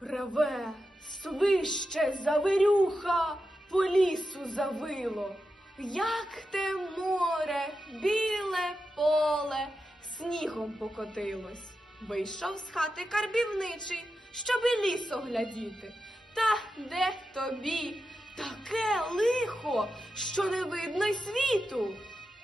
Реве, свище завирюха, по лісу завило. Як те море, біле поле, снігом покотилось. Вийшов з хати карбівничий, щоби ліс оглядіти. Та де тобі таке лихо, що не видно й світу?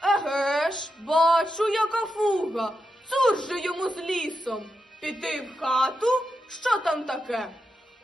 Еге ж, бачу, яка фуга, цур же йому з лісом. Піти в хату? Що там таке?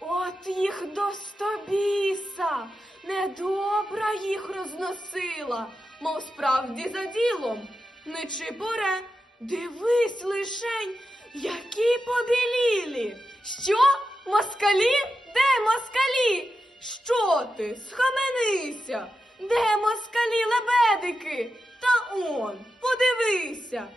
От їх до стобіса, недобра їх розносила, мов справді за ділом. Не чипоре, дивись лишень, які побілілі. Що? Москалі? Де москалі? Що ти? Схаменися. Де москалі лебедики? Та он, подивися.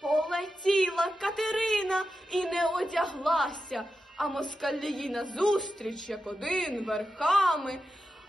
Полетіла Катерина і не одяглася, а москалі їй назустріч, як один верхами.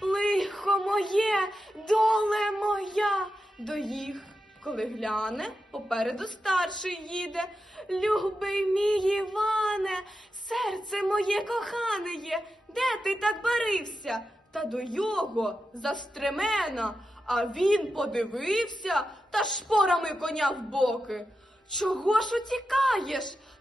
Лихо моє, доле моя, до їх, коли гляне, попереду старший їде. Любий мій Іване, серце моє кохане є, де ти так барився? Та до його застремена, а він подивився та шпорами коня в боки. Чого ж утікаєш?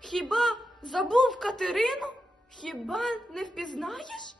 Хіба забув Катерину? Хіба не впізнаєш?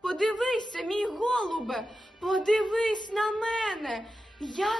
Подивися, мій голубе, подивись на мене. Я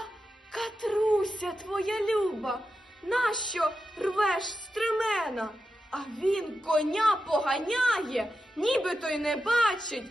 Катруся твоя люба. Нащо рвеш стремена? А він коня поганяє, нібито й не бачить.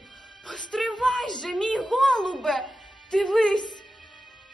Постривай же, мій голубе, дивись,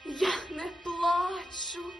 я не плачу.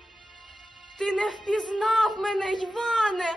Ти не впізнав мене, Іване,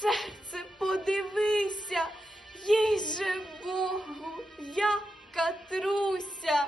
серце подивися, їй же Богу, я Катруся.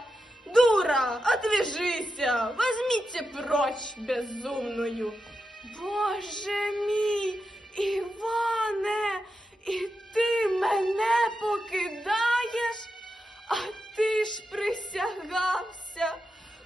Дура, отвяжися, возьміться проч безумною. Боже мій, Іване, і ти мене покидаєш, а ти ж присягався.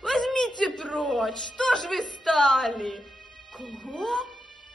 Возьміться проч, хто ж ви сталі? Кого?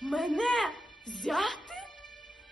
Мене взяти?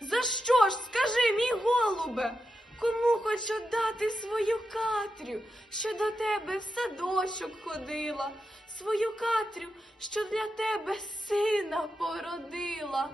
За що ж, скажи, мій голубе? Кому хочу дати свою Катрю, що до тебе в садочок ходила, свою Катрю, що для тебе сина породила.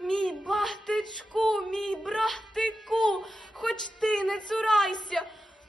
Мій батечку, мій братику, хоч ти не цурайся,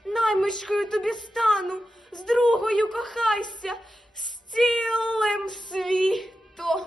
наймичкою тобі стану, з другою кохайся, з цілим світом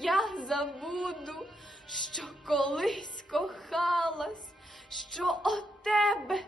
я забуду, що колись кохалась, що от тебе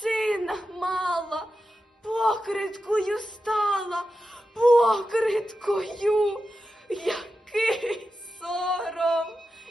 сина мала, покриткою стала, покриткою, який сором,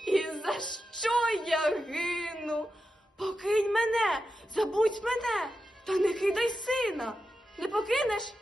і за що я гину? Покинь мене, забудь мене, та не кидай сина, не покинеш?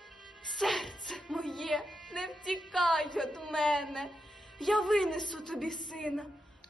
Серце моє, не втікай від мене. Я винесу тобі сина.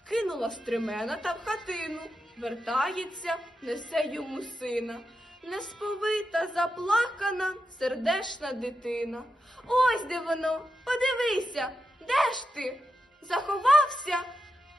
Кинула стремена та в хатину. Вертається, несе йому сина. Несповита, заплакана, сердешна дитина. Ось де воно, подивися, де ж ти? Заховався?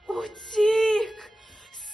Утік,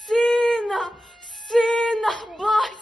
сина, сина, батько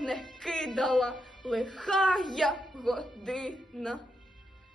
не кидала лихая година.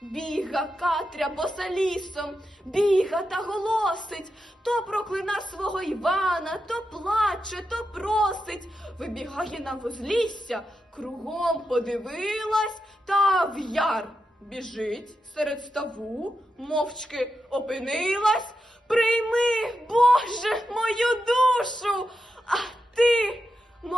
Біга Катря боса лісом, біга та голосить, то проклина свого Івана, то плаче, то просить, вибігає на возлісся, кругом подивилась та в яр біжить серед ставу, мовчки опинилась.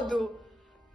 Воду.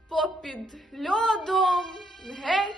Попід льодом геть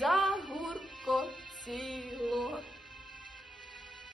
загуркотіло.